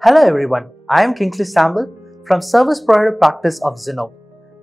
Hello everyone, I am Kingsley Samuel from Service Provider Practice of Zinnov.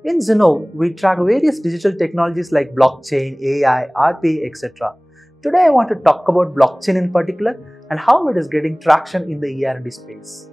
In Zinnov, we track various digital technologies like blockchain, AI, RPA, etc. Today I want to talk about blockchain in particular and how it is getting traction in the ER&D space.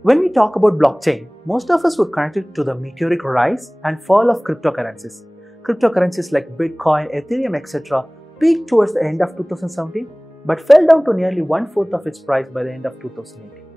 When we talk about blockchain, most of us would connect it to the meteoric rise and fall of cryptocurrencies. Cryptocurrencies like Bitcoin, Ethereum, etc. peaked towards the end of 2017 but fell down to nearly one fourth of its price by the end of 2018.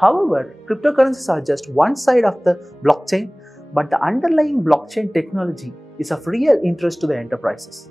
However, cryptocurrencies are just one side of the blockchain, but the underlying blockchain technology is of real interest to the enterprises.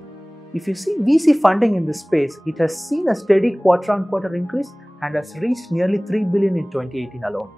If you see VC funding in this space, it has seen a steady quarter on quarter increase and has reached nearly 3 billion in 2018 alone.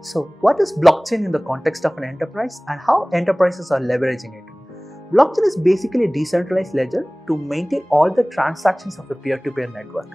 So, what is blockchain in the context of an enterprise and how enterprises are leveraging it? Blockchain is basically a decentralized ledger to maintain all the transactions of a peer-to-peer network.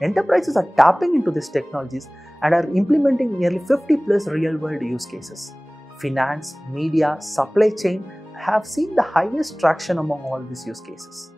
Enterprises are tapping into these technologies and are implementing nearly 50 plus real-world use cases. Finance, media, supply chain have seen the highest traction among all these use cases.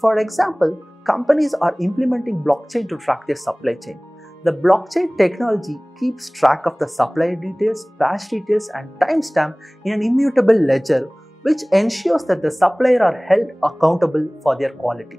For example, companies are implementing blockchain to track their supply chain. The blockchain technology keeps track of the supplier details, batch details, and timestamp in an immutable ledger which ensures that the supplier are held accountable for their quality.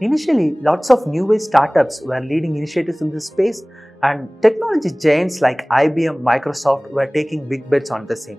Initially, lots of new age startups were leading initiatives in this space and technology giants like IBM, Microsoft were taking big bets on the same.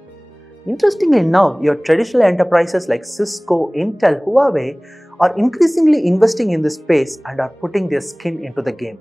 Interestingly now, your traditional enterprises like Cisco, Intel, Huawei are increasingly investing in this space and are putting their skin into the game.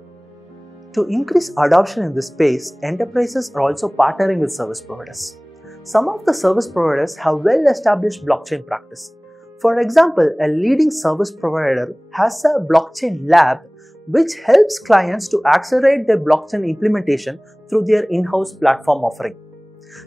To increase adoption in this space, enterprises are also partnering with service providers. Some of the service providers have well-established blockchain practice. For example, a leading service provider has a blockchain lab which helps clients to accelerate their blockchain implementation through their in-house platform offering.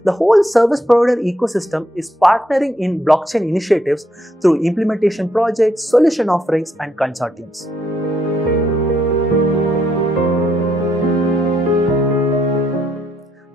The whole service provider ecosystem is partnering in blockchain initiatives through implementation projects, solution offerings, and consortiums.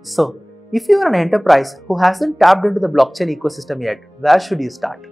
So, if you are an enterprise who hasn't tapped into the blockchain ecosystem yet, where should you start?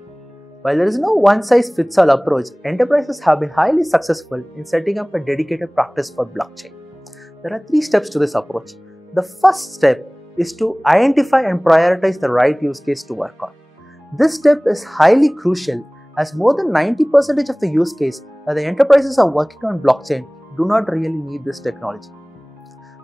While there is no one size fits all approach, enterprises have been highly successful in setting up a dedicated practice for blockchain. There are three steps to this approach. The first step is to identify and prioritize the right use case to work on. This step is highly crucial as more than 90% of the use case that the enterprises are working on blockchain do not really need this technology.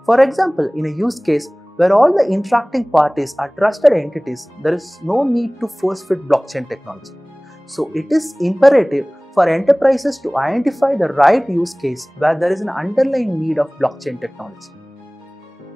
For example, in a use case where all the interacting parties are trusted entities, there is no need to force fit blockchain technology. So it is imperative for enterprises to identify the right use case where there is an underlying need of blockchain technology.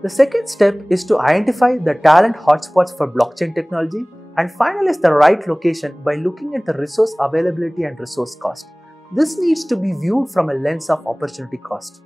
The second step is to identify the talent hotspots for blockchain technology and finalize the right location by looking at the resource availability and resource cost. This needs to be viewed from a lens of opportunity cost.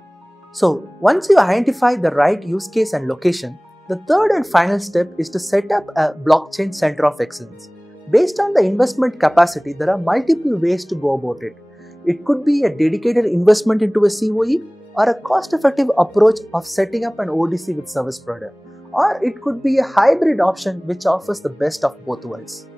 So, once you identify the right use case and location, the third and final step is to set up a blockchain center of excellence. Based on the investment capacity, there are multiple ways to go about it. It could be a dedicated investment into a COE or a cost-effective approach of setting up an ODC with service provider. Or it could be a hybrid option which offers the best of both worlds.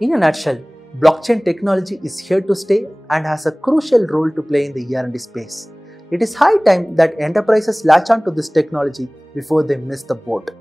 In a nutshell, blockchain technology is here to stay and has a crucial role to play in the ER&D space. It is high time that enterprises latch on to this technology before they miss the boat.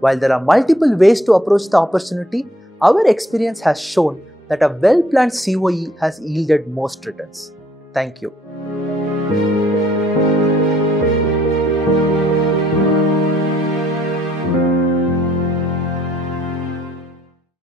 While there are multiple ways to approach the opportunity, our experience has shown that a well planned COE has yielded most returns. Thank you.